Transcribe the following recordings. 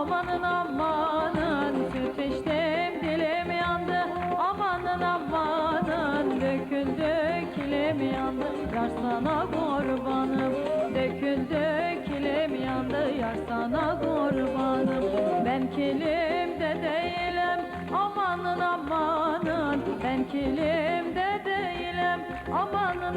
Amanın amanın. Süt içtim dilim yandı Amanın amanın. Döküldü kilim yandı Yar sana kurbanım. Döküldü kilim yandı Yar sana kurbanım. Ben kilimde değilim Amanın amanın. Ben kilimde değilim Amanın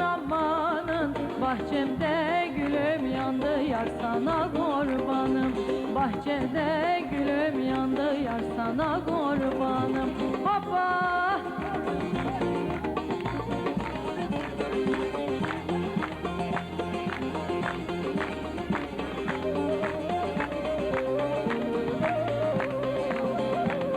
amanın. Bahçemde yandı Yar sana kurbanım. Bahçede gülüm yandı Yar sana kurbanım. Baba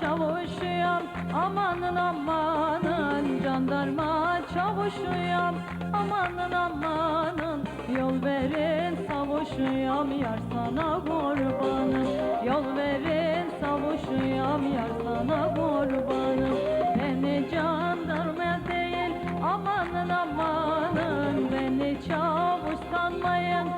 çavuşuyam. Amanın amanın Jandarma çavuşuyam. Amanın amanın Yol verin savuşuyam yar sana kurbanım. Yol verin savuşuyam yar sana kurbanım. Beni jandarma değil amanın amanın. Beni çavuş sanmayın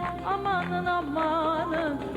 amanın amanın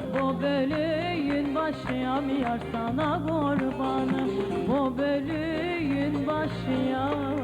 başıyam yar sana kurbanım Bu bölüğün başıyam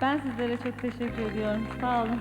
Ben sizlere çok teşekkür ediyorum. Sağ olun.